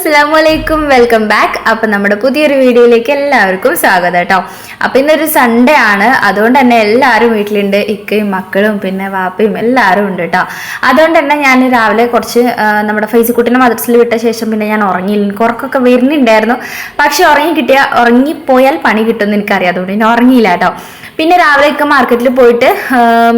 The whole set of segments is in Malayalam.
അസ്സാം വലൈക്കും വെൽക്കം ബാക്ക്. അപ്പൊ നമ്മുടെ പുതിയൊരു വീഡിയോയിലേക്ക് എല്ലാവർക്കും സ്വാഗതം കേട്ടോ. അപ്പൊ ഇന്നൊരു സൺഡേ ആണ്. അതുകൊണ്ട് തന്നെ എല്ലാവരും വീട്ടിലുണ്ട്. ഇക്കയും മക്കളും പിന്നെ വാപ്പയും എല്ലാവരും ഉണ്ട് കേട്ടോ. അതുകൊണ്ട് തന്നെ ഞാൻ രാവിലെ കുറച്ച് നമ്മുടെ ഫേസിക്കുട്ടിനെ മദ്രസിൽ വിട്ട ശേഷം പിന്നെ ഞാൻ ഉറങ്ങിയില്ല എനിക്ക് ഉറക്കമൊക്കെ വരുന്നുണ്ടായിരുന്നു. പക്ഷെ ഉറങ്ങി കിട്ടിയ ഉറങ്ങിപ്പോയാൽ പണി കിട്ടുമെന്ന് എനിക്കറിയാം. അതുകൊണ്ട് ഞാൻ ഉറങ്ങിയില്ല കേട്ടോ. പിന്നെ രാവിലെയൊക്കെ മാർക്കറ്റിൽ പോയിട്ട്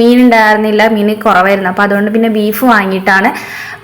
മീൻ ഉണ്ടായിരുന്നില്ല. മീൻ കുറവായിരുന്നു. അപ്പോൾ അതുകൊണ്ട് പിന്നെ ബീഫ് വാങ്ങിയിട്ടാണ്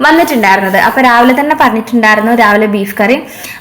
വന്നിട്ടുണ്ടായിരുന്നത്. അപ്പോൾ രാവിലെ തന്നെ പറഞ്ഞിട്ടുണ്ടായിരുന്നു രാവിലെ ബീഫ് കറി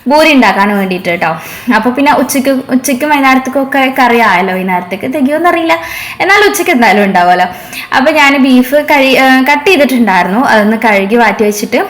ബൂരി ഉണ്ടാക്കാൻ വേണ്ടിയിട്ട് കേട്ടോ അപ്പോൾ പിന്നെ ഉച്ചയ്ക്ക് ഉച്ചയ്ക്കും വൈകുന്നേരത്തേക്കൊക്കെ കറി ആയല്ലോ വൈകുന്നേരത്തേക്ക്. തികയോന്ന് അറിയില്ല. എന്നാൽ ഉച്ചയ്ക്ക് എന്തായാലും ഉണ്ടാവുമല്ലോ. അപ്പോൾ ഞാൻ ബീഫ് കഴി കട്ട് ചെയ്തിട്ടുണ്ടായിരുന്നു. അതൊന്ന് കഴുകി മാറ്റി വെച്ചിട്ട്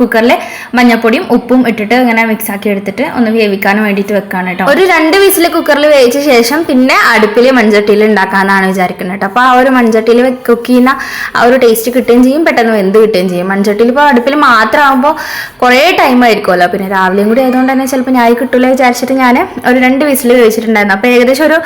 കുക്കറിൽ മഞ്ഞപ്പൊടിയും ഉപ്പും ഇട്ടിട്ട് ഇങ്ങനെ മിക്സ് ആക്കി എടുത്തിട്ട് ഒന്ന് വേവിക്കാൻ വേണ്ടിയിട്ട് വെക്കാണ് കേട്ടോ ഒരു രണ്ട് വിസിൽ കുക്കറിൽ വേവിച്ച ശേഷം പിന്നെ അടുപ്പിൽ മൺചട്ടിയിൽ ഉണ്ടാക്കാമെന്നാണ് വിചാരിക്കുന്നത് കേട്ടോ അപ്പോൾ ആ ഒരു മൺചട്ടിയിൽ കുക്ക് ചെയ്യുന്ന ആ ഒരു ടേസ്റ്റ് കിട്ടുകയും ചെയ്യും പെട്ടെന്ന് വെന്ത് കിട്ടുകയും ചെയ്യും. മൺചട്ടിയിൽ ഇപ്പോൾ അടുപ്പിൽ മാത്രമാകുമ്പോൾ കുറേ ടൈം ആയിരിക്കുമല്ലോ പിന്നെ രാവിലെയും കൂടി ആയതുകൊണ്ട് തന്നെ ചിലപ്പോൾ ഞാൻ കിട്ടില്ല വിചാരിച്ചിട്ട് ഞാൻ ഒരു രണ്ട് വിസിൽ കഴിച്ചിട്ടുണ്ടായിരുന്നു. അപ്പോൾ ഏകദേശം ഒരു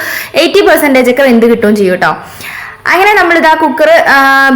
എയ്റ്റി പെർസെന്റേജ് ഒക്കെ വെന്ത് കിട്ടുകയും ചെയ്യും കേട്ടോ അങ്ങനെ നമ്മളിതാ കുക്കർ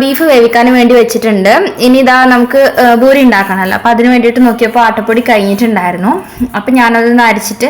ബീഫ് വേവിക്കാൻ വേണ്ടി വെച്ചിട്ടുണ്ട്. ഇനി ഇതാ നമുക്ക് ബൂരി ഉണ്ടാക്കണമല്ലോ. അപ്പോൾ അതിന് വേണ്ടിയിട്ട് നോക്കിയപ്പോൾ ആട്ടപ്പൊടി കഴിഞ്ഞിട്ടുണ്ടായിരുന്നു. അപ്പം ഞാനതൊന്ന് അരിച്ചിട്ട്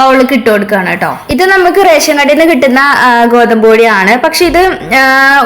ബൗളിലേക്ക് ഇട്ട് കൊടുക്കുകയാണ് കേട്ടോ. ഇത് നമുക്ക് റേഷൻ കടയിൽ നിന്ന് കിട്ടുന്ന ഗോതമ്പൊടിയാണ് ഗോതമ്പ് പൊടിയാണ്. പക്ഷെ ഇത്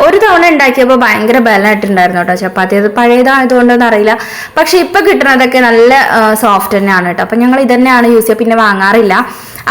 ഒരു തവണ ഉണ്ടാക്കിയപ്പോൾ ഭയങ്കര ബലമായിട്ടുണ്ടായിരുന്നു കേട്ടോ ചപ്പാത്തി. അത് പഴയതായതുകൊണ്ടൊന്നും അറിയില്ല. പക്ഷെ ഇപ്പം കിട്ടുന്നതൊക്കെ നല്ല സോഫ്റ്റ് തന്നെയാണ് കേട്ടോ. അപ്പം ഞങ്ങൾ ഇത് തന്നെയാണ് യൂസ് ചെയ്യുക പിന്നെ വാങ്ങാറില്ല.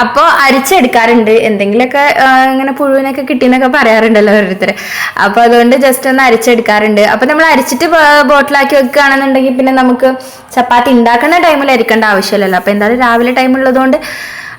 അപ്പോൾ അരിച്ചെടുക്കാറുണ്ട്. എന്തെങ്കിലുമൊക്കെ ഇങ്ങനെ പുഴുവിനൊക്കെ കിട്ടിയെന്നൊക്കെ പറയാറുണ്ടല്ലോ ഓരോരുത്തർ അപ്പോൾ അതുകൊണ്ട് ജസ്റ്റ് ഒന്ന് അരിച്ചെടുക്കാറുണ്ട്. അപ്പോൾ നമ്മൾ അരിച്ചിട്ട് ബോട്ടിലാക്കി വെക്കുകയാണെന്നുണ്ടെങ്കിൽ പിന്നെ നമുക്ക് ചപ്പാത്തി ഉണ്ടാക്കുന്ന ടൈമിൽ അരിക്കേണ്ട ആവശ്യമില്ലല്ലോ. അപ്പോൾ എന്തായാലും രാവിലെ ടൈം ഉള്ളതുകൊണ്ട്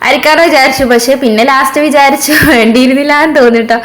അരിക്കാറ് വിചാരിച്ചു പക്ഷേ പിന്നെ ലാസ്റ്റ് വിചാരിച്ചു. വേണ്ടിയിരുന്നില്ല എന്ന് തോന്നിട്ടോ.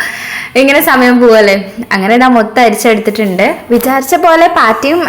ഇങ്ങനെ സമയം പോവല്ലേ? അങ്ങനെ ഇതാ മൊത്തം അരിച്ചെടുത്തിട്ടുണ്ട്. വിചാരിച്ച പോലെ പാറ്റിയും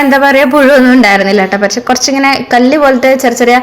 എന്താ പറയുക പുഴുവൊന്നും ഉണ്ടായിരുന്നില്ല കേട്ടോ. പക്ഷെ കുറച്ചിങ്ങനെ കല്ല് പോലത്തെ ചെറിയ ചെറിയ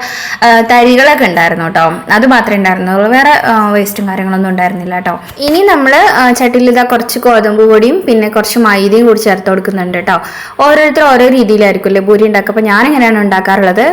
തരികളൊക്കെ ഉണ്ടായിരുന്നു കേട്ടോ. അത് മാത്രമേ ഉണ്ടായിരുന്നുള്ളൂ. വേറെ വേസ്റ്റും കാര്യങ്ങളൊന്നും ഉണ്ടായിരുന്നില്ല കേട്ടോ. ഇനി നമ്മൾ ചട്ടിയിൽ ഇതാ കുറച്ച് ഗോതമ്പ് പൊടിയും പിന്നെ കുറച്ച് മൈദയും കൂടി ചേർത്ത് കൊടുക്കുന്നുണ്ട് കേട്ടോ. ഓരോരുത്തർ ഓരോ രീതിയിലായിരിക്കും അല്ലേ പൂരി ഉണ്ടാക്കുക. അപ്പോൾ ഞാൻ എങ്ങനെയാണ് ഉണ്ടാക്കാറുള്ളത്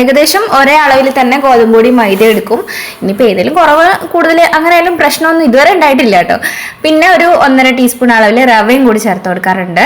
ഏകദേശം ഒരേ അളവിൽ തന്നെ ഗോതമ്പ് പൊടി മൈദ എടുക്കും. ഇനിയിപ്പോൾ ഏതെങ്കിലും കുറവ് കൂടുതൽ അങ്ങനെയായാലും പ്രശ്നമൊന്നും ഇതുവരെ ഉണ്ടായിട്ടില്ല കേട്ടോ. പിന്നെ ഒരു ഒന്നര ടീസ്പൂൺ അളവിൽ റവയും കൂടി ചേർത്ത് കൊടുക്കാറുണ്ട്.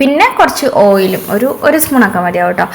പിന്നെ കുറച്ച് ഓയിലും ഒരു ഒരു സ്പൂണൊക്കെ മതിയാവും കേട്ടോ.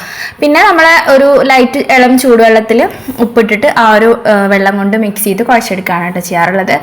പിന്നെ നമ്മൾ ഒരു ലൈറ്റ് ഇളം ചൂടുവെള്ളത്തിൽ ഉപ്പിട്ടിട്ട് ആ ഒരു വെള്ളം കൊണ്ട് മിക്സ് ചെയ്ത് കുഴച്ചെടുക്കുകയാണ് കേട്ടോ ചെയ്യാറുള്ളത്.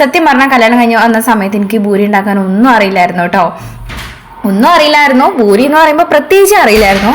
സത്യം പറഞ്ഞാൽ കല്യാണം കഴിഞ്ഞ് വന്ന സമയത്ത് എനിക്ക് ഭൂരി ഉണ്ടാക്കാൻ ഒന്നും അറിയില്ലായിരുന്നു കേട്ടോ. ഒന്നും അറിയില്ലായിരുന്നു. ഭൂരി എന്ന് പറയുമ്പോൾ പ്രത്യേകിച്ച് അറിയില്ലായിരുന്നു.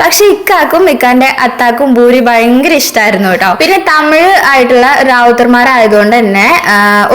പക്ഷെ ഇക്കാക്കും ഇക്കാന്റെ അത്താക്കും ഭൂരി ഭയങ്കര ഇഷ്ടമായിരുന്നു കേട്ടോ. പിന്നെ തമിഴ് ആയിട്ടുള്ള റാവുത്തർമാരായതുകൊണ്ട് തന്നെ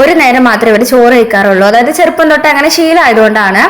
ഒരു നേരം മാത്രമേ ഇവർ ചോറ് കഴിക്കാറുള്ളൂ. അതായത് ചെറുപ്പം തൊട്ട് അങ്ങനെ ശീലമായതുകൊണ്ടാണ്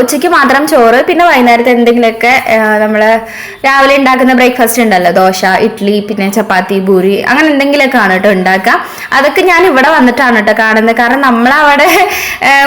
ഉച്ചയ്ക്ക് മാത്രം ചോറ് പിന്നെ വൈകുന്നേരത്തെ എന്തെങ്കിലുമൊക്കെ നമ്മൾ രാവിലെ ഉണ്ടാക്കുന്ന ബ്രേക്ക്ഫാസ്റ്റ് ഉണ്ടല്ലോ ദോശ ഇഡ്ഡലി പിന്നെ ചപ്പാത്തി പൂരി അങ്ങനെ എന്തെങ്കിലുമൊക്കെ ആണ് കേട്ടോ ഉണ്ടാക്കുക. അതൊക്കെ ഞാൻ ഇവിടെ വന്നിട്ടാണ് കേട്ടോ കാണുന്നത്. കാരണം നമ്മളവിടെ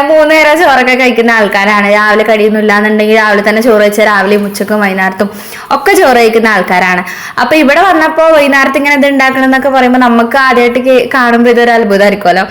മൂന്ന് നേരം ചോറൊക്കെ കഴിക്കുന്ന ആൾക്കാരാണ്. രാവിലെ കടിയൊന്നും ഇല്ലാന്നുണ്ടെങ്കിൽ രാവിലെ തന്നെ ചോറ് വെച്ചാൽ രാവിലെയും ഉച്ചക്കും വൈകുന്നേരത്തും ഒക്കെ ചോറ് കഴിക്കുന്ന ആൾക്കാരാണ്. അപ്പൊ ഇവിടെ വന്നപ്പോൾ വൈകുന്നേരത്ത് ഇങ്ങനെ ഇത് ഉണ്ടാക്കണം എന്നൊക്കെ പറയുമ്പോൾ നമുക്ക് ആദ്യമായിട്ട് കാണുമ്പോൾ ഇതൊരു അത്ഭുതമായിരിക്കുമല്ലോ.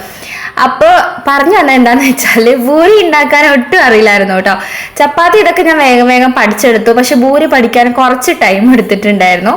അപ്പോൾ പറഞ്ഞു തന്നെ എന്താന്ന് വെച്ചാൽ പൂരി ഉണ്ടാക്കാൻ ഒട്ടും അറിയില്ലായിരുന്നു. കേട്ടോ. ചപ്പാത്തി ഇതൊക്കെ ഞാൻ വേഗം വേഗം പഠിച്ചെടുത്തു. പക്ഷെ ഭൂരി പഠിക്കാൻ കുറച്ച് ടൈം എടുത്തിട്ടുണ്ടായിരുന്നു.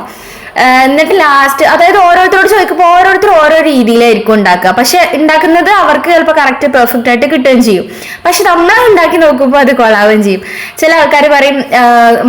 എന്നിട്ട് ലാസ്റ്റ് അതായത് ഓരോരുത്തരോട് ചോദിക്കുമ്പോൾ ഓരോരുത്തർ ഓരോ രീതിയിലായിരിക്കും ഉണ്ടാക്കുക. പക്ഷെ ഉണ്ടാക്കുന്നത് അവർക്ക് ചിലപ്പോൾ കറക്റ്റ് പെർഫെക്റ്റ് ആയിട്ട് കിട്ടുകയും ചെയ്യും. പക്ഷെ നമ്മൾ ഉണ്ടാക്കി നോക്കുമ്പോൾ അത് കൊള്ളാവുകയും ചെയ്യും. ചില ആൾക്കാർ പറയും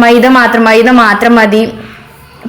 മൈദ മാത്രം മൈദ മാത്രം മതി.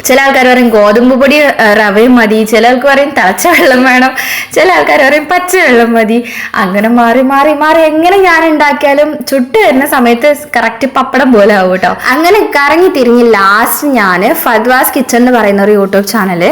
ചില ആൾക്കാർ പറയും ഗോതമ്പ് പൊടി റവയും മതി. ചില ആൾക്ക് പറയും തിളച്ച വെള്ളം വേണം. ചില ആൾക്കാർ പറയും പച്ച വെള്ളം മതി. അങ്ങനെ മാറി മാറി മാറി എങ്ങനെ ഞാൻ ഉണ്ടാക്കിയാലും ചുട്ട് വരുന്ന സമയത്ത് കറക്റ്റ് പപ്പടം പോലെ ആവും കേട്ടോ. അങ്ങനെ കറങ്ങി തിരിഞ്ഞ് ലാസ്റ്റ് ഞാൻ ഫദ്വാസ് കിച്ചൺ എന്ന് പറയുന്ന ഒരു YouTube channel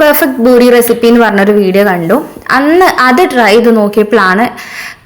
perfect poori recipe എന്ന് പറഞ്ഞൊരു വീഡിയോ കണ്ടു. അന്ന് അത് ട്രൈ ചെയ്ത് നോക്കിയപ്പോഴാണ്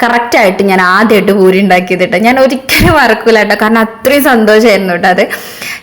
കറക്റ്റായിട്ട് ഞാൻ ആദ്യമായിട്ട് പൂരി ഉണ്ടാക്കിയത് കേട്ടോ. ഞാൻ ഒരിക്കലും മറക്കൂല കേട്ടോ. കാരണം അത്രയും സന്തോഷമായിരുന്നു കേട്ടോ അത്.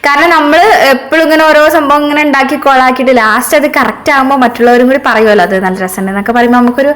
കാരണം നമ്മൾ എപ്പോഴും ഇങ്ങനെ ഓരോ സംഭവം ഇങ്ങനെ ഉണ്ടാക്കി കോളാക്കിയിട്ട് ലാസ്റ്റ് അത് കറക്റ്റ് ആകുമ്പോൾ മറ്റുള്ളവരും കൂടി പറയുമല്ലോ അത് നല്ല രസമുണ്ട് എന്നൊക്കെ പറയുമ്പോൾ നമുക്കൊരു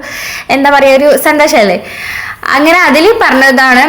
എന്താ പറയുക ഒരു സന്തോഷമല്ലേ? അങ്ങനെ അതിൽ പറഞ്ഞതാണ്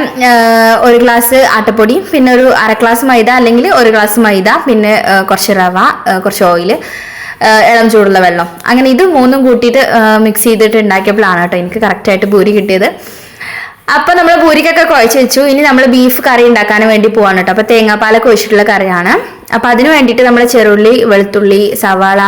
ഒരു ഗ്ലാസ് ആട്ടപ്പൊടി പിന്നെ ഒരു അര ഗ്ലാസ് മൈദ അല്ലെങ്കിൽ ഒരു ഗ്ലാസ് മൈദ പിന്നെ കുറച്ച് റവ കുറച്ച് ഓയിൽ ഇളം ചൂടുള്ള വെള്ളം. അങ്ങനെ ഇത് മൂന്നും കൂട്ടിയിട്ട് മിക്സ് ചെയ്തിട്ട് ഉണ്ടാക്കിയപ്പോഴാണ് കേട്ടോ എനിക്ക് കറക്റ്റായിട്ട് പൂരി കിട്ടിയത്. അപ്പൊ നമ്മൾ പൂരിക്കൊക്കെ കുഴച്ച് വെച്ചു. ഇനി നമ്മൾ ബീഫ് കറി ഉണ്ടാക്കാൻ വേണ്ടി പോവാണ് കേട്ടോ. അപ്പൊ തേങ്ങാപ്പാലൊക്കെ ഒഴിച്ചിട്ടുള്ള കറിയാണ്. അപ്പൊ അതിന് വേണ്ടിയിട്ട് നമ്മൾ ചെറുള്ളി വെളുത്തുള്ളി സവാള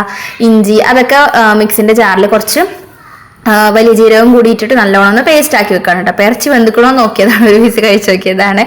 ഇഞ്ചി അതൊക്കെ മിക്സിന്റെ ജാറിൽ കുറച്ച് വലിയ ജീരകം കൂടി ഇട്ടിട്ട് നല്ലോണം ഒന്ന് പേസ്റ്റ് ആക്കി വെക്കണം കേട്ടോ. അപ്പം ഇറച്ചി വെന്തുക്കണോന്ന് നോക്കിയതാണ്. ഒരു പീസ് കഴിച്ചു നോക്കിയതാണ്.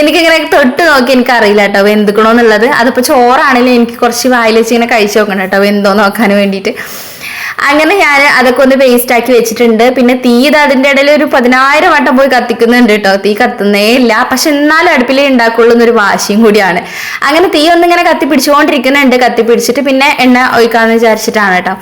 എനിക്കിങ്ങനെ തൊട്ട് നോക്കി എനിക്ക് അറിയില്ല കേട്ടോ. വെന്തുക്കണോ എന്നുള്ളത്. അതിപ്പോൾ ചോറാണെങ്കിലും എനിക്ക് കുറച്ച് വായിൽ വെച്ച് ഇങ്ങനെ കഴിച്ചു നോക്കണം കേട്ടോ. വെന്തോ നോക്കാൻ വേണ്ടിയിട്ട്. അങ്ങനെ ഞാൻ അതൊക്കെ ഒന്ന് പേസ്റ്റ് ആക്കി വെച്ചിട്ടുണ്ട്. പിന്നെ തീ ഇത് അതിന്റെ ഇടയിൽ ഒരു പതിനായിരം വട്ടം പോയി കത്തിക്കുന്നുണ്ട് കേട്ടോ. തീ കത്തുന്നേ ഇല്ല. പക്ഷെ എന്നാലും അടുപ്പിലേ ഉണ്ടാക്കുള്ളൂ എന്നൊരു വാശിയും കൂടിയാണ്. അങ്ങനെ തീ ഒന്നിങ്ങനെ കത്തിപ്പിടിച്ചുകൊണ്ടിരിക്കുന്നുണ്ട്. കത്തിപ്പിടിച്ചിട്ട് കത്തി പിടിച്ചിട്ട് പിന്നെ എണ്ണ ഒഴിക്കാന്ന് വിചാരിച്ചിട്ടാണ് കേട്ടോ.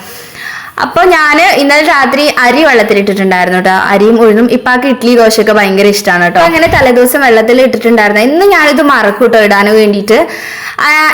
അപ്പോൾ ഞാൻ ഇന്നലെ രാത്രി അരി വെള്ളത്തിലിട്ടിട്ടുണ്ടായിരുന്നു കേട്ടോ അരിയും ഉഴുന്നും ഇപ്പാക്ക് ഇഡ്ഡലി ദോശയൊക്കെ ഭയങ്കര ഇഷ്ടമാണ് കേട്ടോ അങ്ങനെ തലേദിവസം വെള്ളത്തിൽ ഇട്ടിട്ടുണ്ടായിരുന്നു. ഇന്ന് ഞാനിത് മറക്കും കേട്ടോ ഇടാൻ വേണ്ടിയിട്ട്.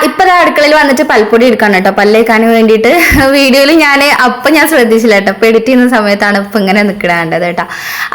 ഇപ്പൊ അടുക്കളയിൽ വന്നിട്ട് പൽപ്പൊടി എടുക്കാണ് കേട്ടോ പല്ലേക്കാൻ വേണ്ടിയിട്ട് വീഡിയോയിൽ ഞാൻ അപ്പം ഞാൻ ശ്രദ്ധിച്ചില്ല കേട്ടോ ഇപ്പൊ എഡിറ്റ് ചെയ്യുന്ന സമയത്താണ് ഇപ്പൊ ഇങ്ങനെ നിൽക്കണേണ്ടത് കേട്ടോ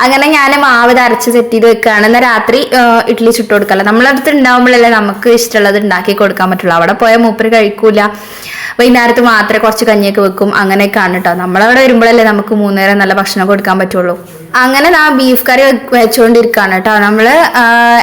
അങ്ങനെ ഞാൻ മാവ് തരച്ച് സെറ്റ് ചെയ്ത് വെക്കുകയാണ് എന്നാൽ രാത്രി ഇഡ്ഡലി ചുട്ട് കൊടുക്കല്ല. നമ്മളടുത്ത് ഉണ്ടാവുമ്പോഴല്ലേ നമുക്ക് ഇഷ്ടമുള്ളത് ഉണ്ടാക്കി കൊടുക്കാൻ പറ്റുള്ളൂ. അവിടെ പോയാൽ മൂപ്പര് കഴിക്കൂല. വൈകുന്നേരത്ത് മാത്രമേ കുറച്ച് കഞ്ഞിയൊക്കെ വെക്കും. അങ്ങനെയൊക്കെയാണ് കേട്ടോ നമ്മളവിടെ വരുമ്പോഴല്ലേ നമുക്ക് മൂന്നേരം നല്ല ഭക്ഷണം കൊടുക്കാൻ പറ്റുള്ളൂ. അങ്ങനെ ആ ബീഫ് കറി വെച്ചുകൊണ്ടിരിക്കുകയാണ് കേട്ടോ നമ്മൾ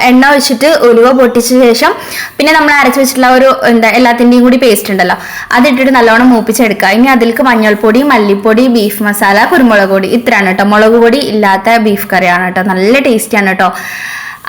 എണ്ണ വെച്ചിട്ട് ഉലുവ പൊട്ടിച്ച ശേഷം പിന്നെ നമ്മൾ അരച്ച് വെച്ചിട്ടുള്ള ഒരു എന്താ എല്ലാത്തിന്റെയും കൂടി പേസ്റ്റ് ഉണ്ടല്ലോ. അതിട്ടിട്ട് നല്ലോണം മൂപ്പിച്ചെടുക്കുക. ഇനി അതിലേക്ക് മഞ്ഞൾപ്പൊടി മല്ലിപ്പൊടി ബീഫ് മസാല കുരുമുളക് പൊടി ഇത്രയാണ് കേട്ടോ മുളക് പൊടി ഇല്ലാത്ത ബീഫ് കറിയാണ് കേട്ടോ നല്ല ടേസ്റ്റിയാണ് കേട്ടോ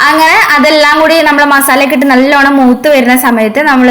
അങ്ങനെ അതെല്ലാം കൂടി നമ്മൾ മസാലയൊക്കെ ഇട്ട് നല്ലോണം മൂത്ത് വരുന്ന സമയത്ത് നമ്മൾ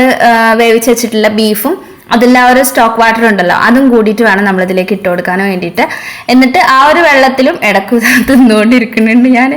വേവിച്ച് വെച്ചിട്ടുള്ള ബീഫും അതിലെ ആ ഒരു സ്റ്റോക്ക് വാട്ടർ ഉണ്ടല്ലോ അതും കൂടിയിട്ട് വേണം നമ്മൾ ഇതിലേക്ക് ഇട്ട് കൊടുക്കാൻ വേണ്ടിയിട്ട്. എന്നിട്ട് ആ ഒരു വെള്ളത്തിലും ഇടയ്ക്ക് തിന്നുകൊണ്ടിരിക്കുന്നുണ്ട് ഞാൻ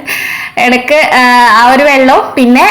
ഇടയ്ക്ക് ആ, ഒരു വെള്ളവും പിന്നെ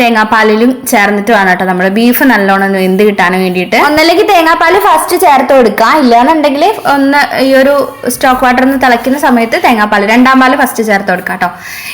തേങ്ങാപ്പാലിലും ചേർന്നിട്ട് വേണം കേട്ടോ നമ്മൾ ബീഫ് നല്ലോണം വെന്ത് കിട്ടാൻ വേണ്ടിയിട്ട്. ഒന്നല്ലെങ്കിൽ തേങ്ങാപ്പാൽ ഫസ്റ്റ് ചേർത്ത് കൊടുക്കുക. ഇല്ലാന്നുണ്ടെങ്കിൽ ഒന്ന് ഈ ഒരു സ്റ്റോക്ക് വാട്ടർ ഒന്ന് തിളയ്ക്കുന്ന സമയത്ത് തേങ്ങാപ്പാൽ രണ്ടാം പാൽ ഫസ്റ്റ് ചേർത്ത് കൊടുക്കാം കേട്ടോ.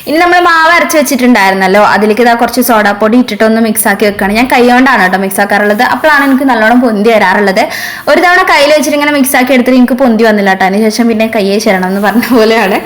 ഇനി നമ്മൾ മാവ് അരച്ച് വെച്ചിട്ടുണ്ടായിരുന്നല്ലോ അതിലേക്ക് ഇതാ കുറച്ച് സോഡാപ്പൊടി ഇട്ടിട്ടൊന്ന് മിക്സ് ആക്കി വെക്കുകയാണ്. ഞാൻ കൈ കൊണ്ടാണ് കേട്ടോ മിക്സ് ആക്കാറുള്ളത്. അപ്പോഴാണ് എനിക്ക് നല്ലോണം പൊന്തി വരാറുള്ളത് ഒരു തവണ കയ്യിൽ വെച്ചിട്ട് ഇങ്ങനെ മിക്സ് ആക്കി എടുത്തിട്ട് എനിക്ക് പൊന്തി വന്നില്ല കേട്ടോ. അതിന് ശേഷം പിന്നെ കയ്യെ ചേരണം എന്ന് പറഞ്ഞ പോലെയാണ്.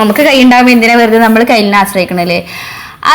നമുക്ക് കൈ ഉണ്ടാകുമ്പോൾ എന്തിനാ വെറുതെ നമ്മൾ കയ്യിലിനെ ആശ്രയിക്കണല്ലേ?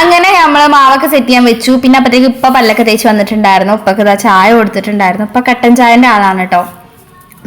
അങ്ങനെ നമ്മൾ മാവൊക്കെ സെറ്റ് ചെയ്യാൻ വെച്ചു. പിന്നെ അപ്പോഴത്തേക്ക് ഇപ്പൊ പല്ലൊക്കെ തേച്ച് വന്നിട്ടുണ്ടായിരുന്നു. ഇപ്പൊക്കെ ഇതാ ചായ കൊടുത്തിട്ടുണ്ടായിരുന്നു. ഇപ്പൊ കട്ടൻ ചായന്റെ ആളാണ് കേട്ടോ.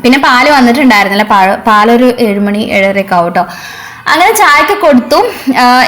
പിന്നെ പാൽ വന്നിട്ടുണ്ടായിരുന്നില്ല. പാൽ പാലൊരു ഏഴുമണി ഏഴരയൊക്കെ ആവും കേട്ടോ. അങ്ങനെ ചായക്ക് കൊടുത്തു.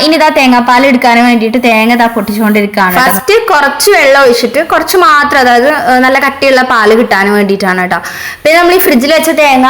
ഇനി ഇതാ തേങ്ങാപ്പാൽ എടുക്കാൻ വേണ്ടിയിട്ട് തേങ്ങ ഇതാ പൊട്ടിച്ചുകൊണ്ടിരിക്കുകയാണ് ഫസ്റ്റ് കുറച്ച് വെള്ളം ഒഴിച്ചിട്ട് കുറച്ച് മാത്രം അതായത് നല്ല കട്ടിയുള്ള പാൽ കിട്ടാൻ വേണ്ടിയിട്ടാണ് കേട്ടോ. പിന്നെ നമ്മൾ ഈ ഫ്രിഡ്ജിൽ വെച്ച തേങ്ങ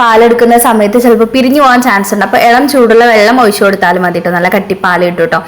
പാലെടുക്കുന്ന സമയത്ത് ചിലപ്പോൾ പിരിഞ്ഞു പോകാൻ ചാൻസ് ഉണ്ട്. അപ്പോൾ ഇളം ചൂടുള്ള വെള്ളം ഒഴിച്ചു കൊടുത്താൽ മതി കേട്ടോ നല്ല കട്ടി പാൽ ഇട്ടു കേട്ടോ.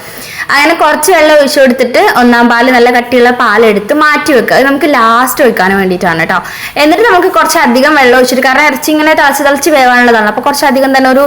അങ്ങനെ കുറച്ച് വെള്ളം ഒഴിച്ചു കൊടുത്തിട്ട് ഒന്നാം പാൽ നല്ല കട്ടിയുള്ള പാലെടുത്ത് മാറ്റി വെക്കുക. അത് നമുക്ക് ലാസ്റ്റ് ഒഴിക്കാൻ വേണ്ടിയിട്ടാണ് കേട്ടോ. എന്നിട്ട് നമുക്ക് കുറച്ച് അധികം വെള്ളം ഒഴിച്ചിട്ട് കാരണം ഇറച്ചി ഇങ്ങനെ തിളച്ച് തിളച്ച് വേവാനുള്ളതാണ്. അപ്പോൾ കുറച്ച് അധികം തന്നെ ഒരു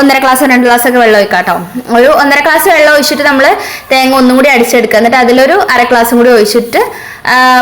ഒന്നര ഗ്ലാസ് രണ്ട് ഗ്ലാസ് ഒക്കെ വെള്ളം ഒഴിക്കാം കേട്ടോ ഒരു ഒന്നര ഗ്ലാസ് വെള്ളം ഒഴിച്ചിട്ട് നമ്മൾ തേങ്ങ ഒന്നും കൂടി അടിച്ചെടുക്കുക. എന്നിട്ട് അതിലൊരു അര ഗ്ലാസും കൂടി ഒഴിച്ചിട്ട്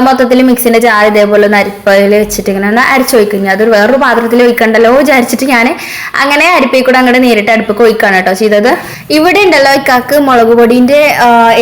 മൊത്തത്തിൽ മിക്സിന്റെ ജാർ ഇതേപോലെ ഒന്ന് അരിപ്പയിൽ വെച്ചിട്ട് ഇങ്ങനെ ഒന്ന് അരച്ചൊഴിക്കുക അതൊരു വേറൊരു പാത്രത്തിൽ ഒഴിക്കണ്ടല്ലോ വിചാരിച്ചിട്ട് ഞാൻ അങ്ങനെ അരിപ്പയിൽ കൂടെ അങ്ങോട്ട് നേരിട്ട് അടുപ്പൊക്കെ ഒഴിക്കാണ് കേട്ടോ ചെയ്തത്. ഇവിടെ ഉണ്ടല്ലോ ഇക്കാക്ക് മുളക് പൊടിന്റെ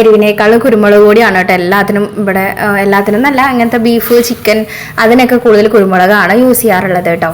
എരിവിനേക്കാളും കുരുമുളക് പൊടിയാണ് കേട്ടോ എല്ലാത്തിനും ഇവിടെ എല്ലാത്തിനും നല്ല അങ്ങനത്തെ ബീഫ് ചിക്കൻ അതിനൊക്കെ കൂടുതൽ കുരുമുളകാണ് യൂസ് ചെയ്യാറുള്ളത് കേട്ടോ.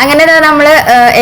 അങ്ങനെ നമ്മൾ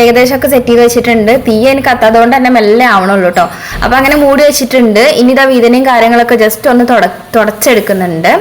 ഏകദേശമൊക്കെ സെറ്റ് ചെയ്ത് വെച്ചിട്ടുണ്ട്. തീ എനിക്ക് കത്താതുകൊണ്ട് തന്നെ മെല്ലെ ആവണുള്ളൂ കേട്ടോ അപ്പൊ അങ്ങനെ മൂടി വെച്ചിട്ടുണ്ട്. ഇനി ഇതാ വീതനയും കാര്യങ്ങളൊക്കെ ജസ്റ്റ് ഒന്ന് തുട തുടച്ചെടുക്കുന്നുണ്ട്.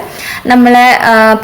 നമ്മളെ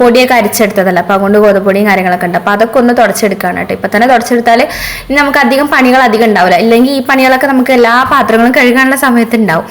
പൊടിയൊക്കെ അരിച്ചെടുത്തതല്ല? അപ്പൊ അതുകൊണ്ട് ഗോതപ്പൊടിയും കാര്യങ്ങളൊക്കെ ഉണ്ട്. അപ്പൊ അതൊക്കെ ഒന്ന് തുടച്ചെടുക്കുകയാണ് കേട്ടോ ഇപ്പൊ തന്നെ തുടച്ചെടുത്താൽ ഇനി നമുക്ക് അധികം പണികൾ അധികം ഉണ്ടാവില്ല. ഇല്ലെങ്കിൽ ഈ പണികളൊക്കെ നമുക്ക് എല്ലാ പാത്രങ്ങളും കഴുകാനുള്ള സമയത്ത് ഉണ്ടാവും.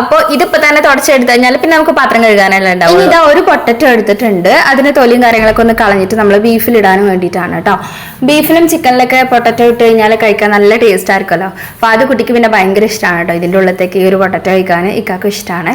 അപ്പോൾ ഇതിപ്പോ തന്നെ തുടച്ചെടുത്ത് കഴിഞ്ഞാൽ പിന്നെ നമുക്ക് പാത്രം കഴുകാനല്ല ഉണ്ടാവും ഇതാ ഒരു പൊട്ടറ്റോ എടുത്തിട്ടുണ്ട്. അതിന് തൊലിയും കാര്യങ്ങളൊക്കെ ഒന്ന് കളഞ്ഞിട്ട് നമ്മൾ ബീഫിൽ ഇടാനും വേണ്ടിയിട്ടാണ് കേട്ടോ ബീഫിലും ചിക്കനിലൊക്കെ പൊട്ടറ്റോ ഇട്ട് കഴിഞ്ഞാൽ കഴിക്കാൻ നല്ല ടേസ്റ്റ് ആയിരിക്കുമല്ലോ. അപ്പോൾ അത് കുട്ടിക്ക് പിന്നെ ഭയങ്കര ഇഷ്ടമാണ് കേട്ടോ. ഇതിന്റെ ഉള്ളത്തേക്ക് ഈ ഒരു പൊട്ടറ്റോ കഴിക്കാൻ ഇക്കാക്കും ഇഷ്ടമാണ്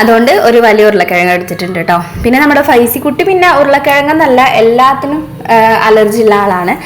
അതുകൊണ്ട് ഒരു വലിയ ഉരുളക്കിഴങ്ങ് എടുത്തിട്ടുണ്ട് കേട്ടോ. പിന്നെ നമ്മുടെ ഫൈസി കുട്ടി പിന്നെ ഉരുളക്കിഴങ്ങെന്നല്ല എല്ലാത്തിനും അലർജി ഉള്ള ആളാണ്.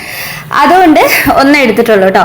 അതുകൊണ്ട് ഒന്നേ എടുത്തിട്ടുള്ളൂ കേട്ടോ.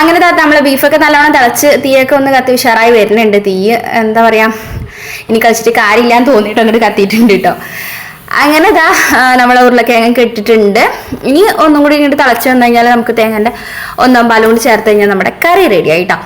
അങ്ങനെ നമ്മൾ ബീഫൊക്കെ നല്ലോണം തിളച്ച് തീയൊക്കെ ഒന്ന് കത്തി ഉഷാറായി വരുന്നുണ്ട്. തീ എന്താ പറയാ? ഇനി കളിച്ചിട്ട് കാര്യമില്ലാന്ന് തോന്നിയിട്ട് അങ്ങോട്ട് കത്തിയിട്ടുണ്ട് കേട്ടോ. അങ്ങനെ ഇതാ നമ്മളെ ഉരുളക്കിഴങ്ങ് കെട്ടിട്ടുണ്ട് ഇനി ഒന്നും കൂടി ഇങ്ങോട്ട് തിളച്ച് വന്നു കഴിഞ്ഞാൽ നമുക്ക് തേങ്ങന്റെ ഒന്നാം പാലും കൂടി ചേർത്ത് കഴിഞ്ഞാൽ നമ്മുടെ കറി റെഡി ആയിട്ടോ.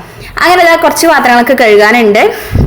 അങ്ങനെ ഇതാ കുറച്ച് പാത്രങ്ങളൊക്കെ കഴുകാനുണ്ട്.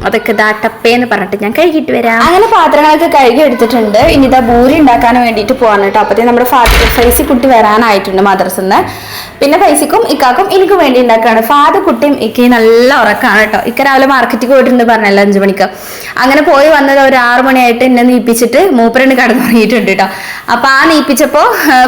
അതൊക്കെ ഇതാ ടപ്പേന്ന് പറഞ്ഞിട്ട് ഞാൻ കഴുകിയിട്ട് വരാം. അങ്ങനെ പാത്രങ്ങളൊക്കെ കഴുകി എടുത്തിട്ടുണ്ട്. ഇനി ഇതാ ബൂരി ഉണ്ടാക്കാൻ വേണ്ടിയിട്ട് പോകാൻ കേട്ടോ. അപ്പത്തേക്ക് നമ്മുടെ ഫാദർ ഫൈസി കുട്ടി വരാനായിട്ടുണ്ട് മദ്രസിന്ന് പിന്നെ ഫൈസിക്കും ഇക്കാക്കും എനിക്ക് വേണ്ടി ഉണ്ടാക്കുകയാണ്. ഫാദർ കുട്ടിയും ഇക്കയും നല്ല ഉറക്കാണ് കേട്ടോ. ഇക്ക രാവിലെ മാർക്കറ്റിൽ പോയിട്ടുണ്ട് പറഞ്ഞല്ലോ അഞ്ചു മണിക്ക്. അങ്ങനെ പോയി വന്നത് ഒരു ആറു മണിയായിട്ട് എന്നെ നീപ്പിച്ചിട്ട് മൂപ്പരണ്ട് കടന്നുറങ്ങിയിട്ടുണ്ട് കേട്ടോ. അപ്പൊ ആ നീപ്പിച്ചപ്പോ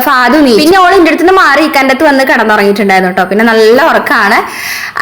ഫാദു നീ പിന്നെ ഓൾ എന്റെ അടുത്ത് നിന്ന് മാറി ഇക്കാന്റെ അടുത്ത് വന്ന് കടന്നുറങ്ങിയിട്ടുണ്ടായിരുന്നു കേട്ടോ. പിന്നെ നല്ല ഉറക്കാണ്.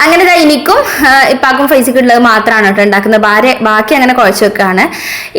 അങ്ങനെ ഇതാ എനിക്കും ആ, ഇപ്പാക്കും ഫൈസിക്കും ഉള്ളത് മാത്രമാണ് കേട്ടോ ഉണ്ടാക്കുന്നത് ഭാര്യ ബാക്കി അങ്ങനെ കുഴച്ച് വെക്കുകയാണ്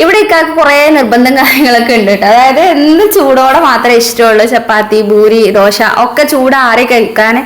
ഇവിടെ ഇക്കാക്ക് കുറേ നിർബന്ധം കാര്യങ്ങളൊക്കെ ഉണ്ട് കേട്ടോ. അതായത് എന്ത് ചൂടോടെ മാത്രമേ ഇഷ്ടമുള്ളൂ. ചപ്പാത്തി ഭൂരി ദോശ ഒക്കെ ചൂടാറി കഴിക്കാൻ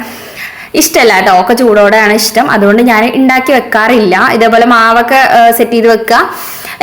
ഇഷ്ടമല്ല കേട്ടോ. ഒക്കെ ചൂടോടെയാണ് ഇഷ്ടം. അതുകൊണ്ട് ഞാൻ ഉണ്ടാക്കി വെക്കാറില്ല. ഇതേപോലെ മാവൊക്കെ സെറ്റ് ചെയ്ത് വെക്കുക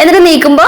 എന്നിട്ട് നീക്കുമ്പോൾ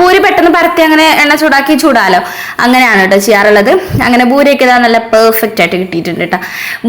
ഭൂരി പെട്ടെന്ന് പരത്തി അങ്ങനെ എണ്ണ ചൂടാക്കി ചൂടാലോ. അങ്ങനെയാണ് കേട്ടോ ചെയ്യാറുള്ളത്. അങ്ങനെ ഭൂരിയൊക്കെ ഇതാ നല്ല പെർഫെക്റ്റ് ആയിട്ട് കിട്ടിയിട്ടുണ്ട് കേട്ടോ.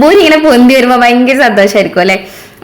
ഭൂരി ഇങ്ങനെ പൊന്തി വരുമ്പോൾ ഭയങ്കര സന്തോഷമായിരിക്കും അല്ലേ?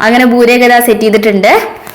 അങ്ങനെ ഭൂരേഖത സെറ്റ് ചെയ്തിട്ടുണ്ട്.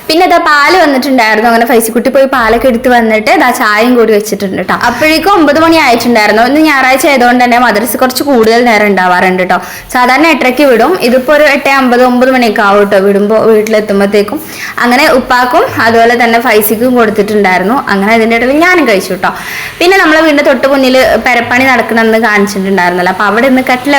പിന്നെ ഇതാ പാൽ വന്നിട്ടുണ്ടായിരുന്നു. അങ്ങനെ ഫൈസിക്കുട്ടി പോയി പാലൊക്കെ എടുത്ത് വന്നിട്ട് ഇതാ ചായയും കൂടി വെച്ചിട്ടുണ്ട് കേട്ടോ അപ്പോഴേക്കും ഒമ്പത് മണി ആയിട്ടുണ്ടായിരുന്നു. ഇന്ന് ഞായറാഴ്ച ആയതുകൊണ്ട് തന്നെ മദ്രസ കുറച്ച് കൂടുതൽ നേരം ഉണ്ടാവാറുണ്ട് കേട്ടോ സാധാരണ എട്ടരയ്ക്ക് വിടും. ഇതിപ്പോ ഒരു എട്ട് അമ്പത് ഒമ്പത് മണിയൊക്കെ ആവും കേട്ടോ വിടുമ്പോൾ വീട്ടിലെത്തുമ്പോഴത്തേക്കും അങ്ങനെ ഉപ്പാക്കും അതുപോലെ തന്നെ ഫൈസിക്കും കൊടുത്തിട്ടുണ്ടായിരുന്നു. അങ്ങനെ അതിന്റെ ഇടയിൽ ഞാനും കഴിച്ചു കേട്ടോ പിന്നെ നമ്മളെ വീടിന്റെ തൊട്ട് മുന്നിൽ പെരപ്പണി നടക്കണമെന്ന് കാണിച്ചിട്ടുണ്ടായിരുന്നല്ലോ. അപ്പൊ അവിടെ ഇന്ന് കട്ടില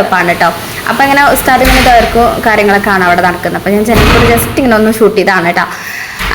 വെപ്പാണ് കേട്ടോ അപ്പൊ ഇങ്ങനെ ഉസ്താദ് ഇങ്ങനെ തേർക്കും കാര്യങ്ങളൊക്കെയാണ് അവിടെ നടക്കുന്നത്. അപ്പൊ ഞാൻ ചിലപ്പോൾ ജസ്റ്റ് ഇങ്ങനെ ഒന്ന് ഷൂട്ട് ചെയ്താണ് കേട്ടോ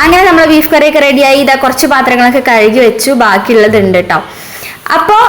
അങ്ങനെ നമ്മൾ ബീഫ് കറിയൊക്കെ റെഡിയായി ഇതാ കുറച്ച് പാത്രങ്ങളൊക്കെ കഴുകി വെച്ചു. ബാക്കിയുള്ളത് ഉണ്ട് കേട്ടോ അപ്പോൾ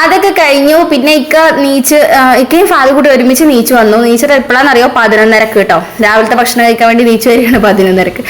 അതൊക്കെ കഴിഞ്ഞു. പിന്നെ ഇക്ക നീച്ച് ഇക്കയും ഫാദർ കൂടി ഒരുമിച്ച് നീച്ച് വന്നു. നീച്ചിട്ട് എപ്പോഴാണെന്നറിയോ പതിനൊന്നരക്ക് കേട്ടോ രാവിലത്തെ ഭക്ഷണം കഴിക്കാൻ വേണ്ടി നീച്ച് വരികയാണ് പതിനൊന്നരക്ക്.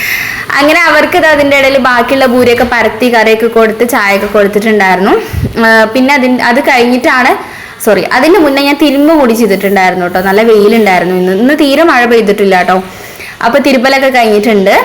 അങ്ങനെ അവർക്ക് ഇത് അതിന്റെ ഇടയിൽ ബാക്കിയുള്ള പൂരിയൊക്കെ പരത്തി കറിയൊക്കെ കൊടുത്ത് ചായയൊക്കെ കൊടുത്തിട്ടുണ്ടായിരുന്നു. പിന്നെ അതിന് അത് കഴിഞ്ഞിട്ടാണ് സോറി അതിന് മുന്നേ ഞാൻ തിരുമ്പ് കൂടി ചെയ്തിട്ടുണ്ടായിരുന്നു കേട്ടോ നല്ല വെയിലുണ്ടായിരുന്നു. ഇന്ന് ഇന്ന് തീരെ മഴ പെയ്തിട്ടില്ല കേട്ടോ അപ്പോൾ തിരുമ്പലൊക്കെ കഴിഞ്ഞിട്ടുണ്ട്.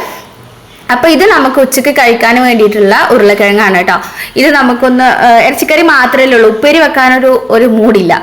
അപ്പൊ ഇത് നമുക്ക് ഉച്ചയ്ക്ക് കഴിക്കാൻ വേണ്ടിയിട്ടുള്ള ഉരുളക്കിഴങ്ങാണ് കേട്ടോ ഇത് നമുക്കൊന്ന് ഇറച്ചിക്കറി മാത്രമേ ഉള്ളൂ. ഉപ്പേരി വെക്കാനൊരു ഒരു മൂടില്ല.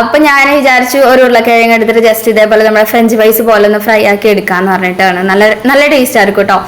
അപ്പൊ ഞാൻ വിചാരിച്ചു ഒരു ഉരുളക്കിഴങ്ങ് എടുത്തിട്ട് ജസ്റ്റ് ഇതേപോലെ നമ്മുടെ ഫ്രഞ്ച് ഫ്രൈസ് പോലെ ഒന്ന് ഫ്രൈ ആക്കി എടുക്കാന്ന് പറഞ്ഞിട്ടാണ്. നല്ല നല്ല ടേസ്റ്റ് ആയിരിക്കും കേട്ടോ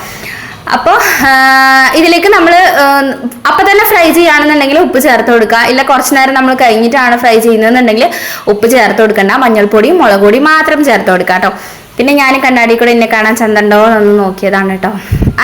അപ്പോൾ ഇതിലേക്ക് നമ്മൾ അപ്പം തന്നെ ഫ്രൈ ചെയ്യുകയാണെന്നുണ്ടെങ്കിൽ ഉപ്പ് ചേർത്ത് കൊടുക്കുക. ഇല്ല കുറച്ച് നേരം നമ്മൾ കഴിഞ്ഞിട്ടാണ് ഫ്രൈ ചെയ്യുന്നതെന്നുണ്ടെങ്കിൽ ഉപ്പ് ചേർത്ത് കൊടുക്കണ്ട. മഞ്ഞൾപ്പൊടിയും മുളക് പൊടിയും മാത്രം ചേർത്ത് കൊടുക്കുക കേട്ടോ. പിന്നെ ഞാൻ കണ്ണാടി കൂടെ എന്നെ കാണാൻ ചന്തണ്ടോ എന്നൊന്ന് നോക്കിയതാണ് കേട്ടോ.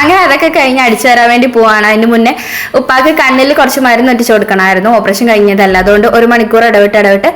അങ്ങനെ അതൊക്കെ കഴിഞ്ഞ് അടിച്ചു തരാൻ വേണ്ടി പോവാണ്. അതിന് മുന്നേ ഉപ്പാക്ക് കണ്ണിൽ കുറച്ച് മരുന്ന് ഒറ്റിച്ച് കൊടുക്കണമായിരുന്നു. ഓപ്പറേഷൻ കഴിഞ്ഞതല്ല. അതുകൊണ്ട് ഒരു മണിക്കൂർ ഇടവിട്ട് ഇടവിട്ട്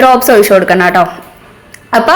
ഡ്രോപ്സ് ഒഴിച്ചു കൊടുക്കണം കേട്ടോ. അപ്പൊ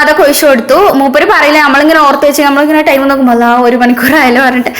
അതൊക്കെ ഒഴിച്ചു കൊടുത്തു. മൂപ്പര് പറയില്ല നമ്മളിങ്ങനെ ഓർത്ത് വെച്ച് നമ്മളിങ്ങനെ ടൈം നോക്കുമ്പോൾ ആ ഒരു മണിക്കൂറായാലും പറഞ്ഞിട്ട്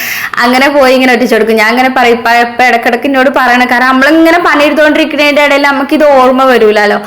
അങ്ങനെ പോയി ഇങ്ങനെ ഒറ്റിച്ചു കൊടുക്കും. ഞാൻ അങ്ങനെ പറയും ഇപ്പൊ ഇടക്കിടക്ക് എന്നോട് പറയണ കാരണം നമ്മളിങ്ങനെ പണിയെടുത്തോണ്ടിരിക്കുന്നതിന്റെ ഇടയിൽ നമുക്ക് ഇത് ഓർമ്മ വരൂലല്ലോ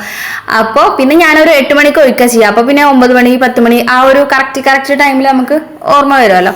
അപ്പൊ പിന്നെ ഞാനൊരു എട്ട് മണിക്ക് ഒഴിക്കുക ചെയ്യാം. അപ്പൊ പിന്നെ ഒമ്പത് മണി പത്ത് മണി ആ ഒരു കറക്റ്റ് കറക്റ്റ് ടൈമിൽ നമുക്ക് ഓർമ്മ വരുമല്ലോ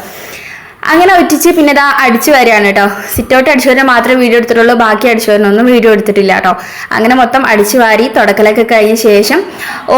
അങ്ങനെ ഒറ്റിച്ച് പിന്നെ ഇതാ അടിച്ചു വരികയാണ് കേട്ടോ. സിറ്റൗട്ട് അടിച്ചു വരാൻ മാത്രമേ വീഡിയോ എടുത്തിട്ടുള്ളൂ. ബാക്കി അടിച്ചു വരുന്നൊന്നും വീഡിയോ എടുത്തിട്ടില്ല കേട്ടോ. അങ്ങനെ മൊത്തം അടിച്ചു വാരി തുടക്കലൊക്കെ കഴിഞ്ഞ ശേഷം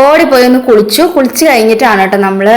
ഓടിപ്പോയി ഒന്ന് കുളിച്ചു. കുളിച്ച് കഴിഞ്ഞിട്ടാണ് കേട്ടോ നമ്മൾ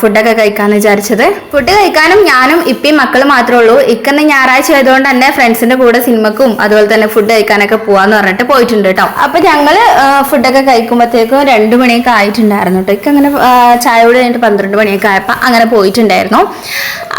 ഫുഡൊക്കെ കഴിക്കാന്ന് വിചാരിച്ചത്. ഫുഡ് കഴിക്കാനും ഞാനും ഇപ്പം മക്കൾ മാത്രമേ ഉള്ളൂ. ഇക്കന്ന് ഞായറാഴ്ച ആയതുകൊണ്ട് തന്നെ ഫ്രണ്ട്സിന്റെ കൂടെ സിനിമക്കും അതുപോലെ തന്നെ ഫുഡ് കഴിക്കാനൊക്കെ പോവാന്ന് പറഞ്ഞിട്ട് പോയിട്ടുണ്ട് കേട്ടോ. അപ്പൊ ഞങ്ങൾ ഫുഡൊക്കെ കഴിക്കുമ്പോഴത്തേക്കും രണ്ടു മണിയൊക്കെ ആയിട്ടുണ്ടായിരുന്നു കേട്ടോ. ഇക്കങ്ങനെ ചായ കൂടി കഴിഞ്ഞിട്ട് പന്ത്രണ്ട് മണിയൊക്കെ ആയപ്പോൾ അങ്ങനെ പോയിട്ടുണ്ടായിരുന്നു.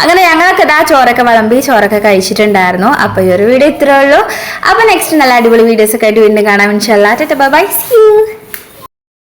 അങ്ങനെ ഞങ്ങളൊക്കെ ഇതാ ചോറൊക്കെ വിളമ്പി ചോറൊക്കെ കഴിച്ചിട്ടുണ്ടായിരുന്നു. അപ്പൊ ഈ ഒരു വീഡിയോ ഇത്രേ ഉള്ളൂ. അപ്പൊ നെക്സ്റ്റ് നല്ല അടിപൊളി വീഡിയോസ് ഒക്കെ ആയിട്ട് വീണ്ടും കാണാം. ഇൻഷാല്ലാ ബൈ സീ യു